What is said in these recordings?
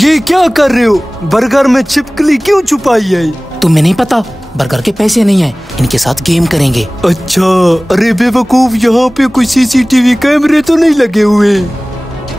ये क्या कर रहे हो? बर्गर में छिपकली क्यों छुपाई है? तुम्हें नहीं पता बर्गर के पैसे नहीं है इनके साथ गेम करेंगे। अच्छा अरे बेवकूफ़ यहाँ पे कोई सीसीटीवी कैमरे तो नहीं लगे हुए।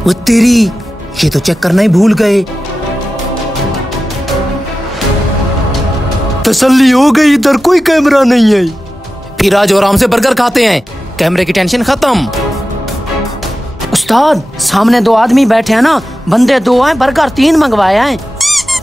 वो तेरी ये तो चेक करना ही भूल गए। तसल्ली हो गई इधर कोई कैमरा नहीं है। फिर आज आराम से बर्गर खाते हैं। कैमरे की टेंशन खत्म। उस्ताद सामने दो आदमी बैठे हैं ना। बंदे दो हैं बर्गर तीन मंगवाया है।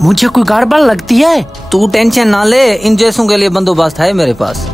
मुझे कोई गड़बड़ लगती है? तू टेंशन ना ले इन जैसों के लिए बंदोबस्त है मेरे पास।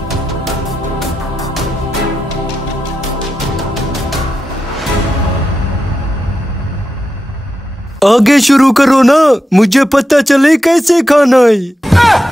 आगे शुरू करो ना मुझे पता चले कैसे खाना है।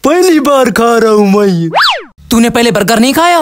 पहली बार खा रहा हूँ मैं। तूने पहले बर्गर नहीं खाया?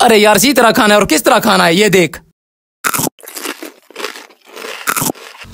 अरे यार इसी तरह खाना है और किस तरह खाना है ये देख।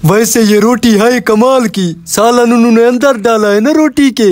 वैसे ये रोटी है कमाल की। सालन उन्होंने अंदर डाला है ना रोटी के।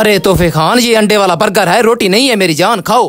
अरे तोहफे खान ये अंडे वाला बर्गर है रोटी नहीं है मेरी जान खाओ।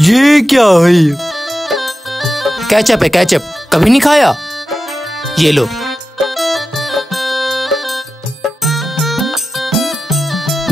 ये क्या है? कैचअप है कैचअप कभी नहीं खाया? ये लो।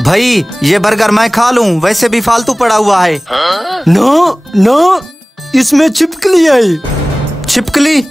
भाई ये बर्गर मैं खा लूँ वैसे भी फालतू पड़ा हुआ है। नो ना। इसमें छिपकली आई। छिपकली?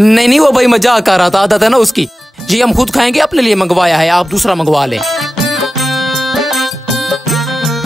नहीं नहीं वो भाई मज़ाक कर रहा था आदत है ना उसकी। ये हम खुद खाएँगे अपने लिए मंगवाया है आप दूसरा मंगवा लें।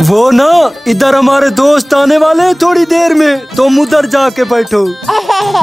वो ना इधर हमारे दोस्त आने वाले हैं थोड़ी देर में तुम उधर जाके बैठो।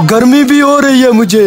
गर्मी भी हो रही है मुझे।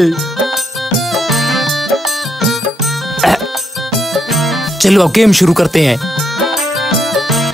चलो अब गेम शुरू करते हैं।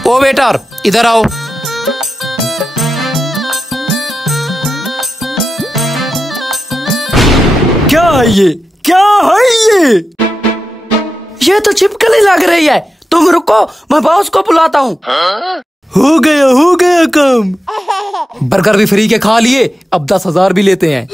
ओ वेटर इधर आओ। है ये? क्या है ये? ये तो छिपकली लग रही है। तुम रुको मैं बॉस को बुलाता हूँ। हो गया हो गया काम। बर्गर भी फ्री के खा लिए अब दस हज़ार भी लेते हैं।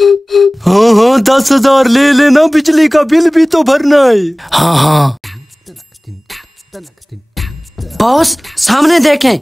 हाँ हाँ दस हज़ार ले लेना बिजली का बिल भी तो भरना है। हाँ हाँ। बॉस सामने देखें।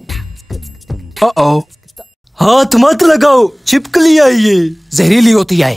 हाथ मत लगाओ छिपकली आई ये। जहरीली होती है।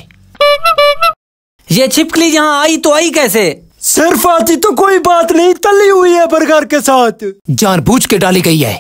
ये छिपकली यहाँ आई तो आई कैसे? सिर्फ़ आती तो कोई बात नहीं तली हुई है बर्गर के साथ। जान जानबूझ के डाली गई है।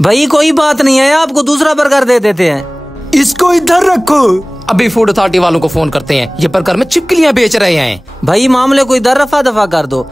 भाई कोई बात नहीं है आपको दूसरा बर्गर दे देते हैं। इसको इधर रखो। अभी फ़ूड अथॉरिटी वालों को फ़ोन करते हैं। ये बर्गर में छिपकलियाँ बेच रहे हैं। भाई मामले को इधर रफा दफ़ा कर दो।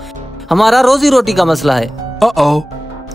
हमारा रोजी रोटी का मसला है।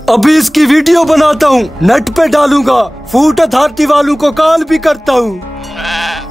अभी इसकी वीडियो बनाता हूँ नेट पे डालूँगा। फ़ूड अथॉरिटी वालों को कॉल भी करता हूँ।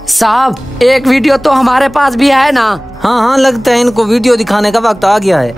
साहब एक वीडियो तो हमारे पास भी है ना? हाँ हाँ लगता है इनको वीडियो दिखाने का वक्त आ गया है।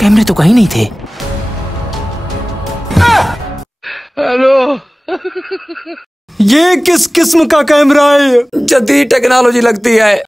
कैमरे तो कहीं नहीं थे। हेलो। ये किस किस्म का कैमरा है? जदी टेक्नोलॉजी लगती है।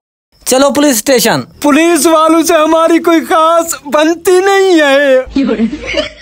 चलो पुलिस स्टेशन। पुलिस वालों से हमारी कोई खास बनती नहीं है।